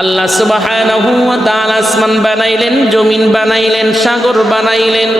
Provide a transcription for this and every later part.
আল্লাহ সুবহানাহু আসমান বানাইলেন, জমিন বানাইলেন, সাগর বানাইলেন,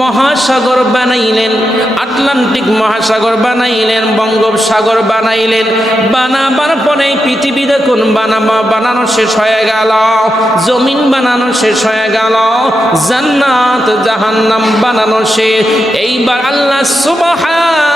মহাসাগর বানাইলেন, আটলান্টিক মহাসাগর বানাইলেন, বঙ্গোপসাগর বানাইলেন, বানাবার পরে পৃথিবী দেখুন, বানাবা, বানানো শেষ হয়ে গেল, জমিন বানানো শেষ হয়ে গেল, জান্নাত, জাহান্নাম বানানো শেষ। এইবার আল্লাহ সুবহানাহু ওয়া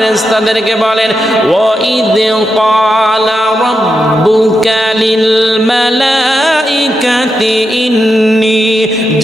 তাআলা ফেরেশতাদেরকে বলেন ওয়া ইদ ক্বালা রাব্বুকা লিল মালাইকাতি ইন্নী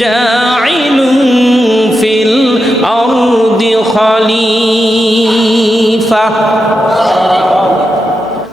জাইলুন ফিল আরদি খলিফা।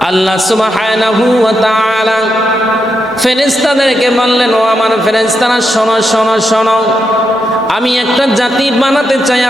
আল্লাহ সুবহানাহু ওয়া তাআলা ফেরেশতাদেরকে বললেন, ও আমার ফেরেস্তারা শোনো শোনো শোনো। আমি একটা জাতি বানাতে চাই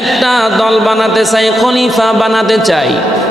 একটা দল বানাতে চাই, খলিফা বানাতে চাই।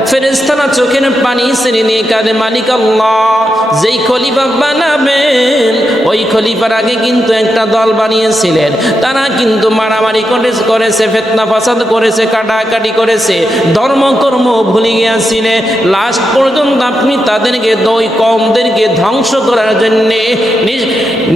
ফেরেশতারা চোখের পানি ছেড়ে নিয়ে কাঁদে, মালিক আল্লাহ, যেই খলিফা বানাবেন, ওই খলিফার আগে কিন্তু একটা দল বানিয়েছিলেন। তারা কিন্তু মারামারি করে করেছে, ফেতনা ফাসাদ করেছে, কাটাকাটি করেছে, ধর্মকর্ম ভুলে গিয়েছিলেন লাস্ট পর্যন্ত আপনি তাদেরকে দই কমদেরকে ধ্বংস করার জন্যে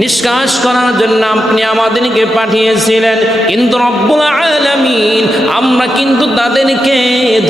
নিষ্কাশ করার জন্য আপনি আমাদেরকে পাঠিয়েছিলেন। কিন্তু রব্বুল আলামিন, আমরা কিন্তু তাদেরকে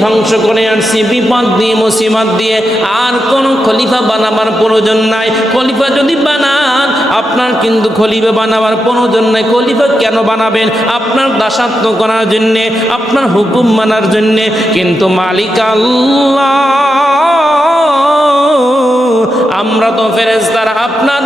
ধ্বংস করে আসছি বিপদ দিয়ে, মুসিবত দিয়ে, আর কোনো খলিফা বানাবার প্রয়োজন নাই। খলিফা যদি বানান, আপনার কিন্তু খলিফা বানাবার প্রয়োজন নাই। খলিফা কেন বানাবেন? আপনার দাসাত্ম করার জন্যে, আপনার হুকুম মানার জন্যে। কিন্তু মালিক আল্লাহ আপনার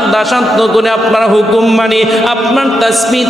আপনার হুকুম মানি, আপনার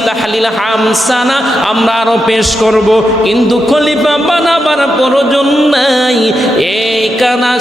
তাহলিল হামসানা আমরা আরও পেশ করব। কিন্তু খলিফা বানাবার প্রয়োজন নাই। এই কানা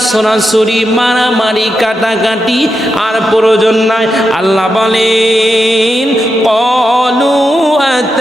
মারামারি কাটাকাটি আর প্রয়োজন নাই। আল্লাহ বলেন, কলু আত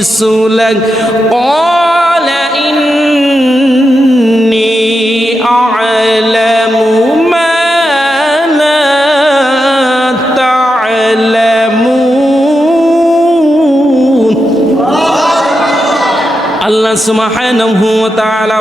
কিছু লাগ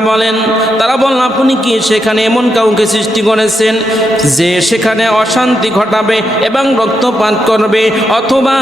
বলেন, তারা বলেন আপনি কি সেখানে এমন কাউকে সৃষ্টি করেছেন যে সেখানে অশান্তি ঘটাবে এবং রক্তপাত করবে? অথবা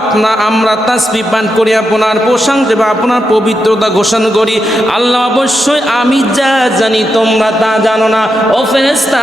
আপনা, আমরা তাসবিহ পাঠ করি, আপনার প্রশংসা বা আপনার পবিত্রতা ঘোষণা করি। আল্লাহ অবশ্যই, আমি যা জানি তোমরা তা জানো না। ও ফেরেশতা,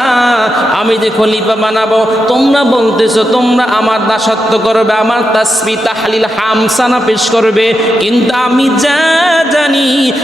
আমি যে খলিফা বানাবো, তোমরা বলতেছো, তোমরা আমার দাসত্ব করবে, আমার তাসবি তাহলিল হামসানা পেশ করবে। কিন্তু আমি যা জানি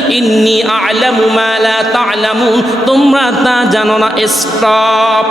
ইন্নি আলামু মা লা তা'লামুন তোমরা তা জানো না, স্টপ।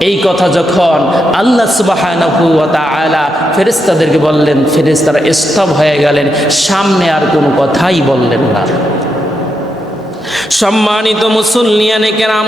এই কথা যখন আল্লাহ তাআলা ফেরেশতাদেরকে বললেন, ফেরেশতারা স্তব হয়ে গেলেন, সামনে আর কোনো কথাই বললেন না। সম্মানিত মুসল্লিয়ানে কেরাম,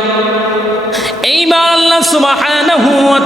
এইবার আল্লাহ সুবহানাহু ওয়া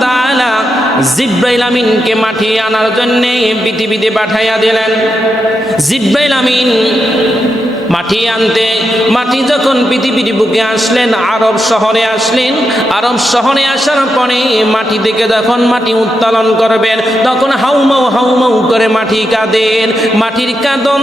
জিব্রাইল আমিনকে মাঠে আনার জন্য পৃথিবীতে পাঠাইয়া দিলেন। জিব্রাইল আমিন মাটি আনতে, মাটি যখন পৃথিবীর বুকে আসলেন, আরব শহরে আসলেন, আরব শহরে আসার পরে মাটি থেকে যখন মাটি উত্তোলন করবেন, তখন হাউমাউ হাউমাউ করে মাটি কাঁদেন। মাটির কাঁদন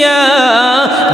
দেখিয়া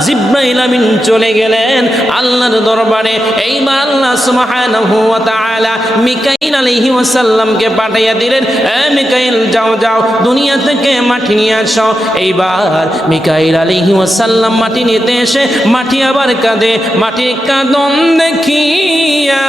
জিব্রাইল আমিন চলে গেলেন আল্লাহর দরবারে। এইবার আল্লাহ সুবহানাহু ওয়া তাআলা মিকাইল আলাইহি ওয়াসাল্লামকে পাঠাইয়া দিলেন, এ মিকাইল, যাও যাও, দুনিয়া থেকে মাটি নিয়ে আসো। এইবার মিকাইল আলাইহি ওয়াসাল্লাম মাটি নিতে এসে মাটি আবার কাঁদে মাটির কাঁদন দেখিয়া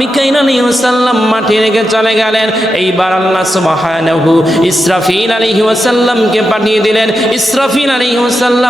মিকাইল আলাইহি ওয়াসাল্লাম মাটি রেখে চলে গেলেন। এইবার আল্লাহ সুবহানাহু ইসরাফিল আলাইহি ওয়াসাল্লামকে পাঠিয়ে দিলেন। ইসরাফিল আলাইহি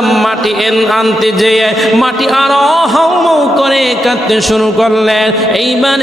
মাটি এন- আনতে যেয়ে মাটি আরও হাউমাউ করে কাঁদতে শুরু করলেন। এইবার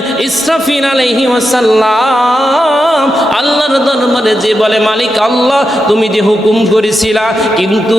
আল্লাহর দরবারে যে বলে, মালিক আল্লাহ, তুমি যে হুকুম করেছিলা, কিন্তু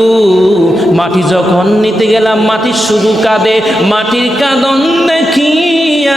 মাটি যখন নিতে গেলাম, মাটি শুধু কাঁদে, মাটির কাঁদন দেখিয়া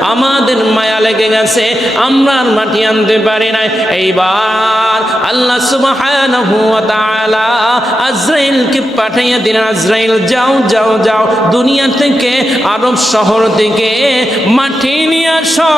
আমাদের মায়া লেগে গেছে, আমরা মাটি আনতে পারি নাই। এইবার আল্লাহ সুবহানাহু ওয়া তাআলা আজরাইলকে পাঠিয়ে দিলেন, আজরাইল, যাও যাও যাও, দুনিয়া থেকে, আরব শহর থেকে মাটি নিয়ে আসো।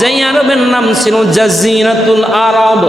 যেই আরবের নাম ছিল জাজিরাতুল আরব।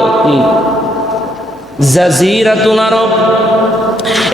জাজিরাতুল আরব।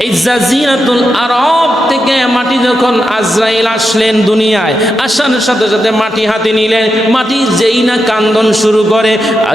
এই জাজিরাতুল আরব থেকে মাটি যখন আজরাইল আসলেন দুনিয়ায়, আসার সাথে সাথে মাটি হাতে নিলেন। মাটি যেই না কান্দন শুরু করে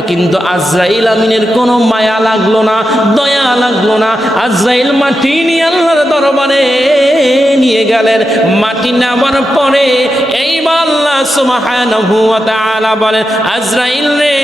কিন্তু আজরাইল আমিনের কোনো মায়া লাগল না, দয়া লাগল না। আজরাইল মাটি নিয়ে আল্লাহর দরবারে নিয়ে গেলেন। মাটি নেওয়ার পরে এইবার আল্লাহ সুবহানাহু ওয়া তাআলা বলেন, আজরাইল রে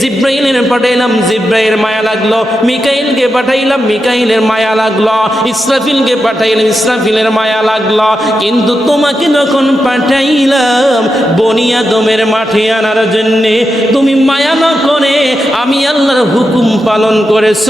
জিব্রাইলের পাঠাইলাম জিব্রাইল মায়া লাগল। মিকাইলকে পাঠাইলাম, মিকাইলের মায়া লাগল। ইসরাফিলকে পাঠাইলাম, ইসরাফিলের মায়া লাগল। কিন্তু তোমাকে যখন পাঠাইলাম বনিয়াদমের মাঠে আনার জন্যে, তুমি মায়া না করে আমি আল্লাহর হুকুম পালন করেছ।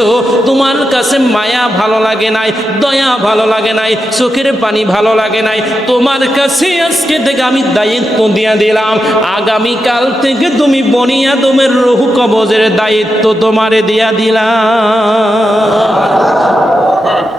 তোমার কাছে মায়া ভালো লাগে নাই, দয়া ভালো লাগে নাই, চোখের পানি ভালো লাগে নাই। তোমার কাছে আজকে থেকে আমি দায়িত্ব দিয়ে দিলাম। আগামী কাল থেকে তুমি বনিয়াদমের রহু কবজের দায়িত্ব তোমারে দিয়া দিলাম।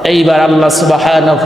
এইবার আল্লাহ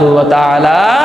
ওয়া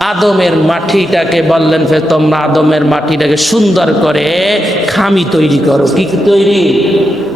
আদমের মাটিটাকে বললেন, ফের তোমরা আদমের মাটিটাকে সুন্দর করে খামি তৈরি করো। কি তৈরি?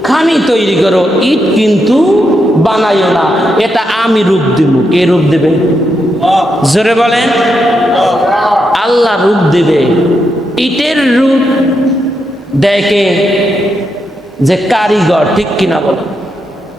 খামি তৈরি করো। ইট কিন্তু বানাইও না। এটা আমি রূপ দিব। কে রূপ দেবে? জোরে বলেন। আল্লাহ রূপ দেবে। ইটের রূপ দেখে যে কারিগর ঠিক কিনা বলে।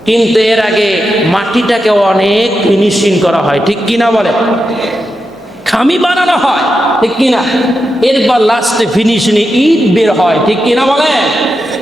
কিন্তু এর আগে মাটিটাকে অনেক ফিনিশিং করা হয়, ঠিক কিনা বলে? খামি বানানো হয়, ঠিক কিনা? এরপর লাস্টে ফিনিশিং ইট বের হয়, ঠিক কিনা বলে?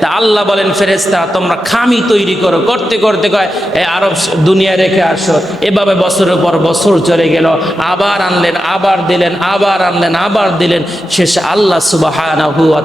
তা আল্লাহ বলেন ফেরেস্তা তোমরা খামি তৈরি করো। করতে করতে কয় আরব দুনিয়া রেখে আসো। এভাবে বছরের পর বছর চলে গেল। আবার আনলেন, আবার দিলেন, আবার আনলেন, আবার দিলেন। শেষে আল্লাহ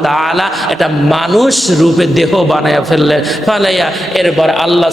তাআলা এটা মানুষ রূপে দেহ বানায়া ফেললেন। ফালাইয়া এরপর আল্লাহ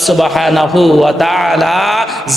তাআলা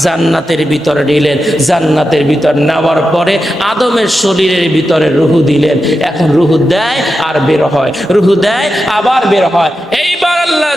জান্নাতের ভিতরে নিলেন। জান্নাতের ভিতর নেওয়ার পরে আদমের শরীরের ভিতরে রুহু দিলেন। এখন রুহু দেয় আর বের হয়। রুহু দেয়, আবার বের হয়। এইবার আল্লাহ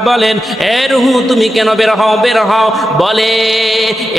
বলেন, এ রুহু, তুমি কেন বের হও? বের হও। বলে,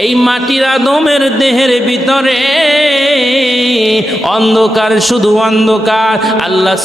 এই মাটির আদমের দেহের ভিতরে অন্ধকার, শুধু অন্ধকার। আল্লাহ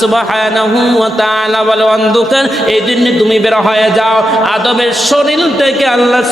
তাআলা বলে, অন্ধকার? এই জন্য তুমি বের হয়ে যাও। আদমের শরীর থেকে আল্লাহ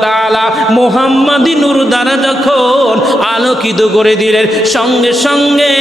তাআলা মুহাম্মাদি নূর দ্বারা যখন আলোকিত করে দিলেন, সঙ্গে সঙ্গে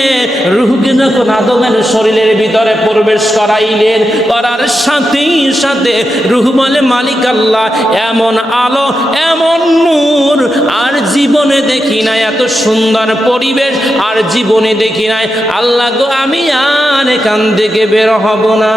রুহকে যখন আদমের শরীরের ভিতরে প্রবেশ করাইলেন। করার সাথেই সাথে রুহ বলে মালিক আল্লাহ এমন আলো, এমন নূর আর জীবনে দেখি না এত সুন্দর পরিবেশ আর জীবনে দেখি নাই। আল্লাহ গো, আমি আর এখান থেকে বের হব না।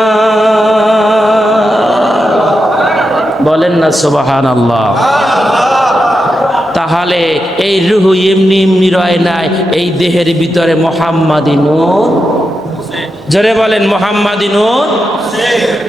বলেন না সোবাহান আল্লাহ তাহলে এই রুহু এমনি এমনি রয় নাই, এই দেহের ভিতরে মোহাম্মদী নূর জোরে বলেন, মোহাম্মদী নূর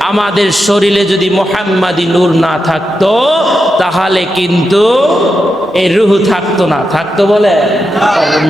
আমাদের শরীরে যদি মোহাম্মদী নূর না থাকতো, তাহলে কিন্তু এই রুহু থাকতো না। থাকতো বলে?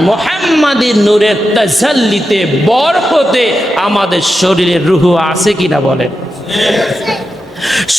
মোহাম্মদী নূরের তাজাল্লিতে বরকতে আমাদের শরীরে রুহু আছে কিনা বলেন।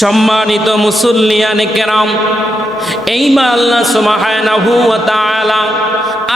সম্মানিত মুসল্লিয়ান কেরাম এইবার আল্লাহ সুবহানাহু ওয়া তাআলা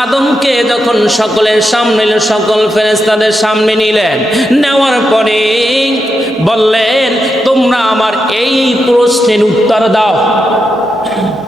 আদমকে যখন সকলের সামনে সকল ফেরেশতাদের সামনে নিলেন। নেওয়ার পরে বললেন, তোমরা আমার এই প্রশ্নের উত্তর দাও।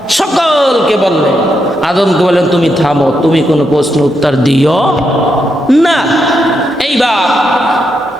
সকলকে বললেন। আদমকে বললেন, তুমি থামো, তুমি কোনো প্রশ্ন উত্তর দিও না। এইবার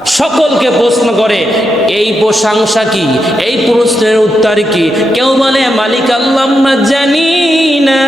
সকলকে প্রশ্ন করে, এই প্রশংসা কি? এই প্রশ্নের উত্তর কি? কেউ বলে, মালিক আল্লাহ জানি না।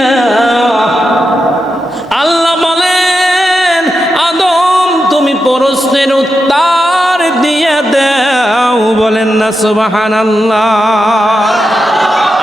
প্রশ্নের উত্তর দিয়ে দাও, বলেন না সুবাহান আল্লাহ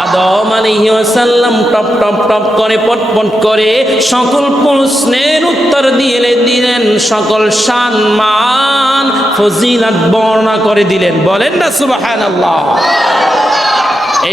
আদম আলাইহি ওয়াসাল্লাম টপ টপ টপ করে পটপট করে সকল প্রশ্নের উত্তর দিয়ে দিলেন, সকল সম্মান, ফজিলত বর্ণনা করে দিলেন, বলেন না, সুবহানাল্লাহ।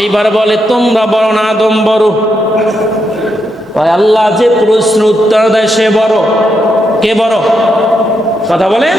এইবার বলে, তোমরা বড় না, আদম বড়। আল্লাহ যে প্রশ্ন উত্তর দেয়, সে বড়। কে বড়? কথা বলে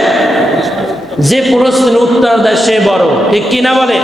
যে প্রশ্নের উত্তর দেয় সে বড়। ঠিক কিনা বলে?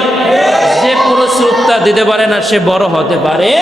যে প্রশ্নের উত্তর দিতে পারে না, সে বড় হতে পারে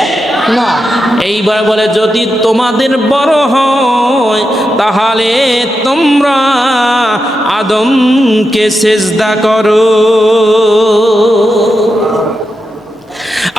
না। এইবার বলে, যদি তোমাদের বড় হয়, তাহলে তোমরা আদমকে সেজদা করো।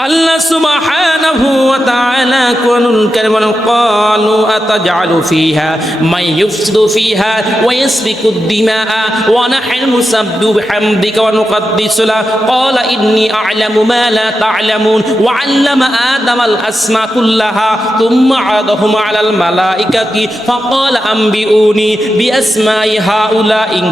আল্লাহ সুবহানাহু ওয়া তাআলা কোরআনুল কারীম ক্বালু আতাজআলু ফিহা মান ইউফসিদু ফিহা ওয়া ইয়াসফিকু দিমাআ ওয়া নাহনু নুসাব্বিহু বিহামদিকা ওয়া নুকদ্দিসু লাক ক্বালা ইন্নী আ'লামু মা লা তা'লামুন ওয়া 'আল্লামা আদামা আল আসমা কুল্লাহা থুম্মা 'আরাদাহুম 'আলাল মালাইকাতি ফাকালা আনবিউনি বিআসমাই হাউলা ইন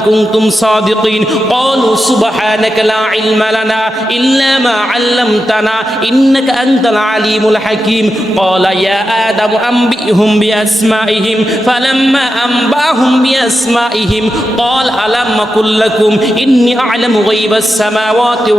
কুনতুম সাদিকিন ক্বালু সুবহানাকা লা ইলমা লানা ইল্লা মা 'আল্লামতানা إنك أنت العليم الحكيم. قال يا آدم أنبئهم بأسمائهم. فلما أنبأهم بأسمائهم قال ألم أقل لكم إني أعلم غيب السماوات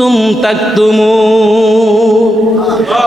وأنتم تكتمون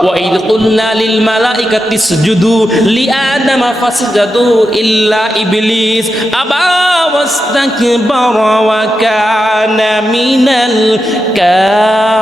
وإذ قلنا للملائكة اسجدوا لآدم فسجدوا إلا إبليس أبى واستكبر وكان من الكافرين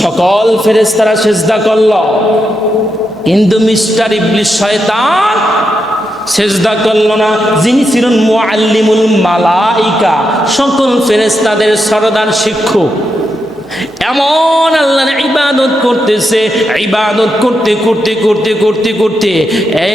সকল ফেরেস্তারা সেজদা করল কিন্তু মিস্টার ইবলিস শয়তান সেজদা করল না। যিনি ছিলেন মুআল্লিমুল মালাইকা, সকল ফেরেস্তাদের সরদার শিক্ষক। এমন আল্লাহর ইবাদত করতেছে, ইবাদত করতে করতে করতে করতে করতে।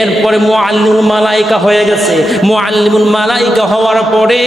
এরপরে মুআল্লিমুল মালাইকা হয়ে গেছে। মুআল্লিমুল মালাইকা হওয়ার পরে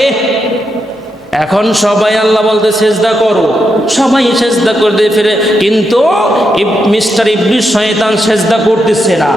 এখন সবাই আল্লাহ বলতে সেজদা করো। সবাই সেজদা করতে ফিরে। কিন্তু মিস্টার ইবলিশ শয়তান সেজদা করতেছে না।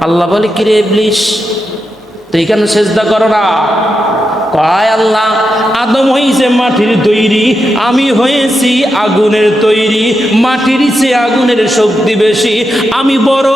আল্লাহ বলে, কিরে ইবলিশ? তুই কেন সেজদা করো না। কয় আল্লাহ, আদম হয়েছে মাটির তৈরি, আমি হয়েছি আগুনের তৈরি, মাটির চেয়ে আগুনের শক্তি বেশি। আমি বড়,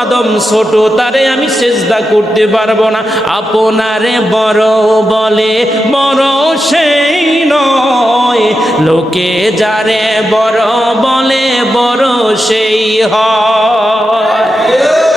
আদম ছোট, তারে আমি সেজদা করতে পারব না। আপনারে বড় বলে, বড় সেই নয়। লোকে যারে বড় বলে, বড় সেই হয়।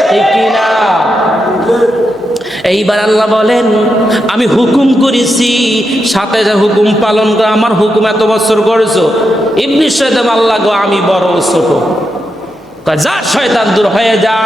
ঠিক কিনা? এইবার আল্লাহ বলেন, আমি হুকুম করেছি, সাথে যে হুকুম পালন করে, আমার হুকুম এত বছর করেছ ইবলিশ শয়তান আল্লাহ গো, আমি বড় ছোট। যা শয়তান দূর হয়ে যা।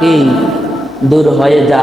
কি? দূর হয়ে যা।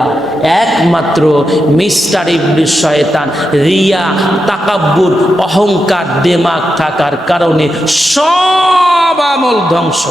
একমাত্র মিস্টার ইবলিশ শয়তান, রিয়া, তাকাব্বুর, অহংকার দেমাগ থাকার কারণে সব আমল ধ্বংস।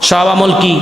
সব আমল কি?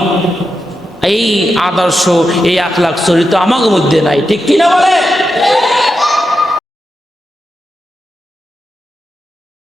এই আদর্শ এই আখলাখ চরিত্র আমার মধ্যে নাই। ঠিক কিনা বলে?